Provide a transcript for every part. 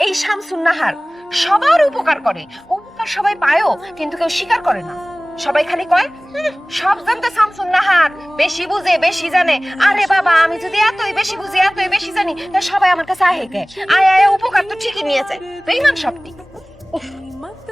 এই শামসুন নাহার সবার উপকার করে। উপকার সবাই পায়ও, কিন্তু কেউ স্বীকার করে না। সবাই খালি কয় সব জানতে শামসুন নাহার, বেশি বুঝে, বেশি জানে। আরে বাবা, আমি যদি এতই বেশি বুঝি, এতই বেশি জানি, তা সবাই আমার কাছে আহে কে? আয় আয়, উপকার তো ঠিকই নিয়েছে। বেইমান সবটি।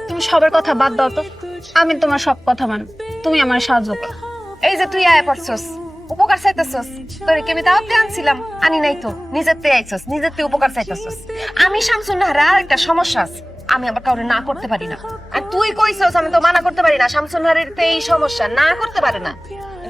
তুমি সবার কথা বাদ দাও তো। আমি তোমার সব কথা মানো। তুমি আমার সাহায্য করো। এই যে তুই আয় পড়ছস। উপকার চাইতেছস? তোর কি আমি দাওয়াত আনছিলাম? আনি নাই তো। নিজের তে আইছস, নিজের তে উপকার চাইতেছস। আমি শামসুন নাহারা আর একটা সমস্যা আছে। আমি আবার কাউরে না করতে পারি না। আর তুই কইছস, আমি তো মানা করতে পারি না। শামসুন নাহারের তে এই সমস্যা, না করতে পারে না।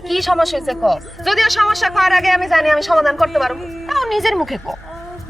কি সমস্যা হয়েছে ক? যদিও সমস্যা করার আগে আমি জানি, আমি সমাধান করতে পারব। তাও নিজের মুখে ক।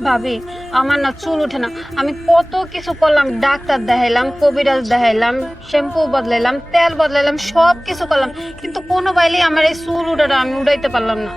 ভাবি আমার না চুল ওঠে না। আমি কত কিছু করলাম ডাক্তার দেখাইলাম কবিরাজ দেখাইলাম শ্যাম্পু বদলাইলাম তেল বদলাইলাম সব কিছু করলাম। কিন্তু কোনো বাইলে আমার এই চুল উঠাটা আমি উঠাইতে পারলাম না।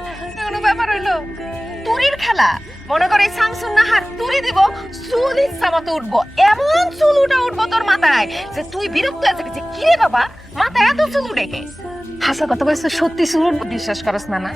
কোনো ব্যাপার হইল? তুরির খেলা? মনে করে শামসুন নাহার তুরি দিব চুল ইচ্ছা মতো উঠবো। এমন চুল উঠা উঠবো তোর মাথায় যে তুই বিরক্ত আছে যে কি রে বাবা মাথায় এত চুল উঠে কে? হাসা কথা বলছো সত্যি চুল উঠবো? বিশ্বাস করস না না।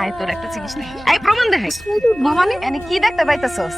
আয় তোর একটা জিনিস নেই। আয় প্রমাণ দেখাই। মানে এনে কি দেখতে পাইতেছস?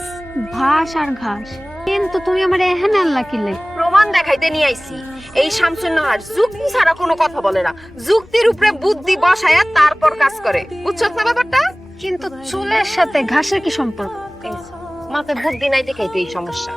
ঘাস আর ঘাস। কিন্তু তুমি আমার এহেন আল্লাহ কিলে। প্রমাণ দেখাইতে নিয়ে আইছি। এই শামসুন নাহার যুক্তি ছাড়া কোনো কথা বলে না। যুক্তির উপরে বুদ্ধি বসায়া তারপর কাজ করে। বুঝছস না ব্যাপারটা? কিন্তু চুলের সাথে ঘাসের কি সম্পর্ক? মাথায় বুদ্ধি নাই দেখেই তো এই সমস্যা।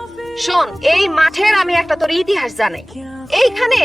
শোন এই মাঠের আমি একটা তোর ইতিহাস জানাই। এইখানে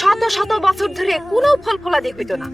শত শত বছর ধরে কোনো ফল ফলাদি হইতো না।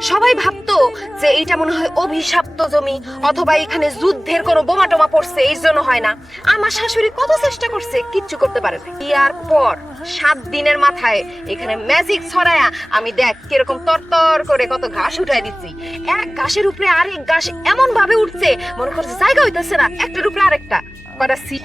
সবাই ভাবতো যে এইটা মনে হয় অভিশপ্ত জমি অথবা এখানে যুদ্ধের কোনো বোমা টোমা পড়ছে এই জন্য হয় না। আমার শাশুড়ি কত চেষ্টা করছে কিচ্ছু করতে পারে না ইয়ার পর সাত দিনের মাথায় এখানে ম্যাজিক ছড়ায়া আমি দেখ কীরকম তরতর করে কত ঘাস উঠাই দিচ্ছি। এক ঘাসের উপরে আরেক ঘাস এমন ভাবে উঠছে মনে করছে জায়গা হইতেছে না একটার উপরে আরেকটা। কটা সি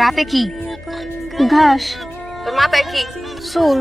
রাতে কি? ঘাস। তোর মাথায় কি? চুল।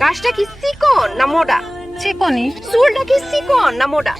ঘাসটা কি চিকন না মোটা? চুলটা কি চিকন না মোটা?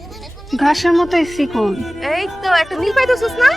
ঘাসের মতোই চিকন। এই তো একটা পাইতেছিস না?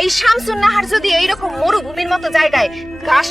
এই শামসুন নাহার যদি এইরকম মরুভূমির মতো জায়গায় ঘাস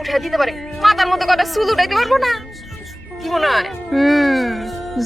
উঠে দিতে পারে মাথার মধ্যে কটা চুল উঠাইতে পারব না? কি মনে হয়? হুম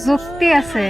যুক্তি আছে।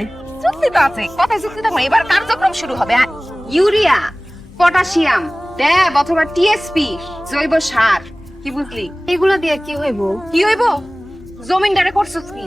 যুক্তি তো আছে। কথায় যুক্তি থাকবে এবার কার্যক্রম শুরু হবে ইউরিয়া পটাশিয়াম ট্যাব অথবা টিএসপি জৈব সার কি বুঝলি? এগুলো দিয়ে কি হইব? কি হইব? জমিনদারে করছস কি?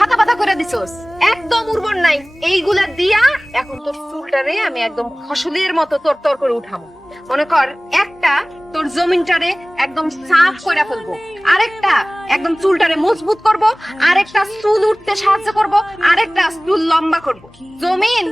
হাতা পাতা করে দিছস। একদম উর্বর নাই। এইগুলা দিয়া এখন তোর চুলটারে আমি একদম ফসলের মতো তোর তোর করে উঠাবো। মনে কর একটা তোর জমিনটারে একদম সাফ করে ফেলব। আরেকটা একদম চুলটারে মজবুত করব। আরেকটা চুল উঠতে সাহায্য করব। আরেকটা চুল লম্বা করব। জমিন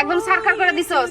একদম সারখার করে দিছস।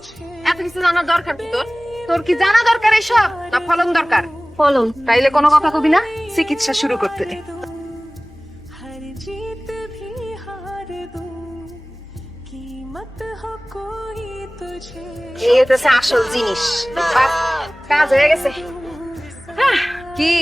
এত কিছু জানার দরকার কি তোর? তোর কি জানা দরকার এসব না ফলন দরকার? ফলন। তাইলে কোনো কথা কবি না? চিকিৎসা শুরু করতে এই হচ্ছে আসল জিনিস। কাজ হয়ে গেছে। কি?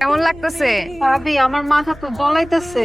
কেমন লাগতেছে? ভাবি আমার মাথা তো দলাইতেছে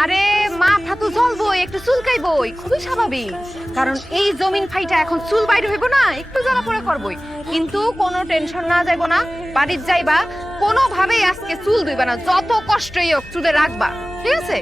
আরে মাথা তো জ্বলবই একটু চুলকাইবই খুবই স্বাভাবিক। কারণ এই জমিন ফাইটা এখন চুল বাইরে হইব না একটু জ্বালা পড়ে করবই। কিন্তু কোনো টেনশন না যাইব না বাড়ির যাইবা কোনো ভাবেই আজকে চুল ধুইবা না যত কষ্টই হোক চুলে রাখবা। ঠিক আছে?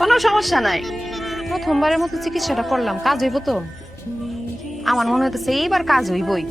কোনো সমস্যা নাই। প্রথমবারের মতো চিকিৎসাটা করলাম, কাজ হইব তো? আমার মনে হইতেছে এইবার কাজ হইবই।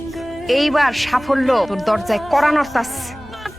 এইবার সাফল্য তোর দরজায় করানোর তাস।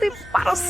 তুই পারস।